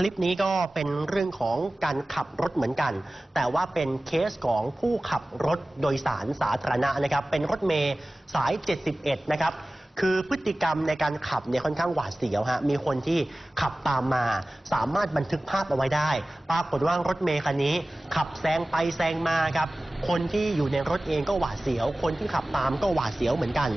คลิปนี้ก็เป็นเรื่องของการขับรถเหมือนกัน แต่ว่าเป็นเคสของผู้ขับรถโดยสารสาธารณะนะครับ เป็นรถเมย์สาย 71 นะครับ คือพฤติกรรมในการขับเนี่ยค่อนข้างหวาดเสียวฮะ มีคนที่ขับตามมา สามารถบันทึกภาพเอาไว้ได้ ปรากฏว่ารถเมย์คันนี้ ขับแซงไปแซงมาครับ คนที่อยู่ในรถเองก็หวาดเสียว คนที่ขับตามก็หวาดเสียวเหมือนกัน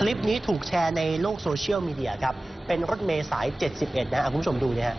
คลิปนี้ถูกแชร์ในโลกโซเชียลมีเดียครับ เป็นรถเมย์สาย 71 นะอะคุณผู้ชมดูเนี่ยฮะ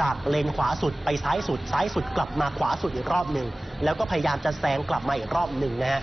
จากเลนขวาสุดไปซ้ายสุด ซ้ายสุดกลับมาขวาสุดอีกรอบหนึ่งแล้วก็พยายามจะแซงกลับมาอีกรอบหนึ่งนะฮะ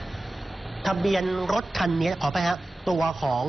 ทะเบียนรถคันนี้ขอไปฮะตัวของ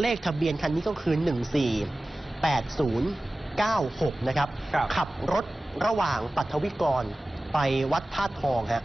เลขทะเบียนคันนี้ก็คือ148096นะครับครับขับรถระหว่างปัทวิกรไปวัดธาตุทองฮะ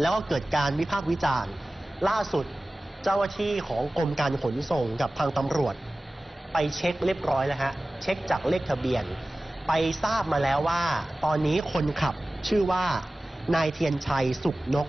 แล้วก็เกิดการวิพากษ์วิจารณ์ ล่าสุดเจ้าหน้าที่ของกรมการขนส่งกับทางตำรวจ ไปเช็คเรียบร้อยแล้วฮะเช็คจากเลขทะเบียน ไปทราบมาแล้วว่า ตอนนี้คนขับชื่อว่านายเทียนชัยสุขนก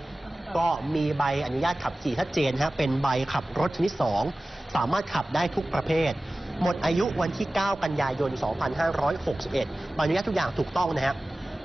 ก็มีใบอนุญาตขับขี่ชัดเจนฮะเป็นใบขับรถชนิด 2 สามารถขับได้ทุกประเภท หมดอายุวันที่ 9 กันยายน 2561 ใบอนุญาตทุกอย่างถูกต้องนะฮะ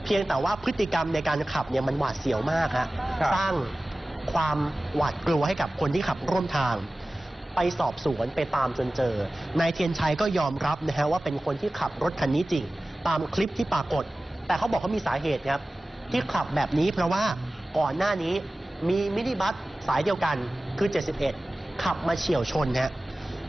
เพียงแต่ว่าพฤติกรรมในการขับเนี่ยมันหวาดเสียวมากฮะครับสร้างความหวาดกลัวให้กับคนที่ขับร่วมทาง ไปสอบสวนไปตามจนเจอนายเทียนชัยก็ยอมรับนะฮะว่าเป็นคนที่ขับรถคันนี้จริง ตามคลิปที่ปรากฏ แต่เขาบอกเขามีสาเหตุครับที่ขับแบบนี้เพราะว่าก่อนหน้านี้มีมินิบัสสายเดียวกันคือ 71 ขับมาเฉี่ยวชนฮะ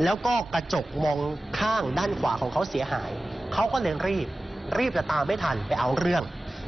แล้วก็กระจกมองข้างด้านขวาของเขาเสียหาย เขาก็เลยรีบ รีบจะตามไม่ทันไปเอาเรื่อง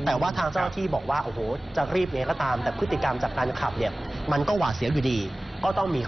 แต่ว่าทางเจ้าหน้าที่บอกว่าโอ้โหจะรีบไงก็ตาม แต่พฤติกรรมจากการขับเนี่ยมันก็หวาดเสียวอยู่ดี ก็ต้องมี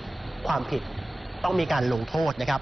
ความผิด ต้องมีการลงโทษนะครับ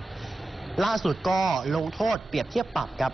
ล่าสุดก็ลงโทษเปรียบเทียบปรับครับ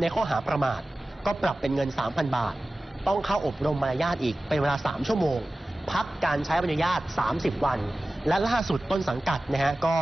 ในข้อหาประมาทก็ปรับเป็นเงิน 3,000 บาท ต้องเข้าอบรมมารยาทอีกเป็นเวลา 3 ชั่วโมง พักการใช้ใบอนุญาต30 วัน และล่าสุดต้นสังกัดนะฮะก็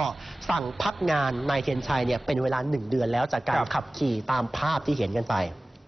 สั่งพักงานนายเทียนชัยเนี่ยเป็นเวลา 1 เดือนแล้วจากการครับขับขี่ตามภาพที่เห็นกันไป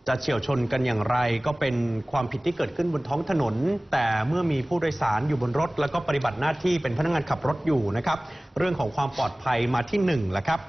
จะเฉียวชนกันอย่างไรก็เป็นความผิดที่เกิดขึ้นบนท้องถนน แต่เมื่อมีผู้โดยสารอยู่บนรถ แล้วก็ปฏิบัติหน้าที่เป็นพนักงานขับรถอยู่นะครับ เรื่องของความปลอดภัยมาที่หนึ่งแหละครับ